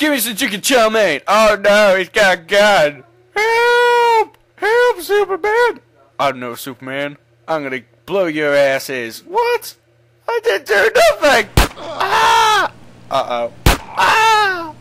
Give me some chicken chow mein. Oh no, he's got a gun. Help! Help, Superman! I'm no Superman. I'm gonna blow your asses. What? I didn't do nothing! Ah! Uh-oh. Ah!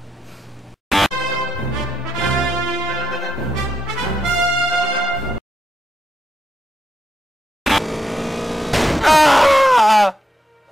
Ah!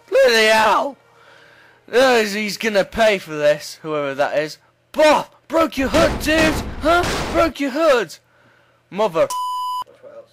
Bloody Oh, he's gonna pay for this, whoever that is. Bah! Broke your hood, dude! Huh? Broke your hood! Mother.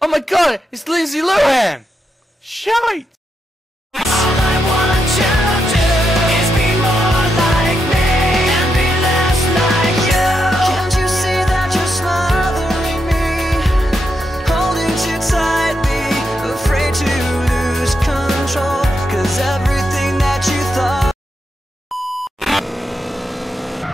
Oh my god! It's Lindsay Lohan! Shite!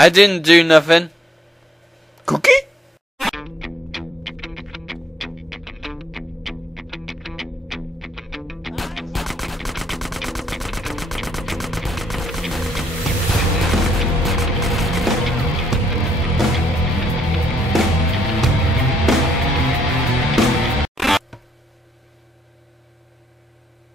I didn't do nothing. Cookie?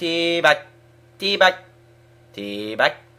Teabag, teabag, teabag,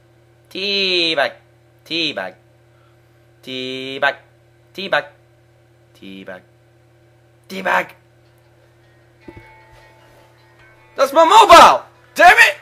teabag, teabag, teabag, teabag, teabag, teabag. That's my mobile! Damn it!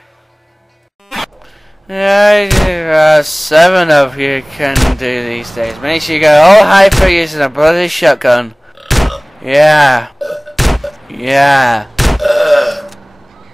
Yeah, uh, seven of you can do these days. Make sure you go all for using a bloody shotgun. Yeah. Yeah.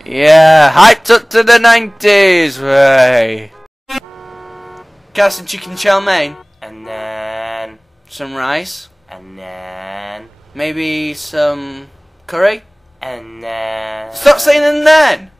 Yeah. Hyped up to the 90s, way. Got some chicken chow mein, And then, some rice, and then, maybe some curry. and then. Stop saying and then!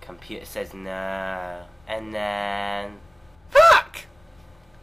Computer says no. And then, Fuck!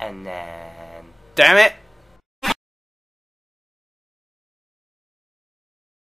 and then. Damn it!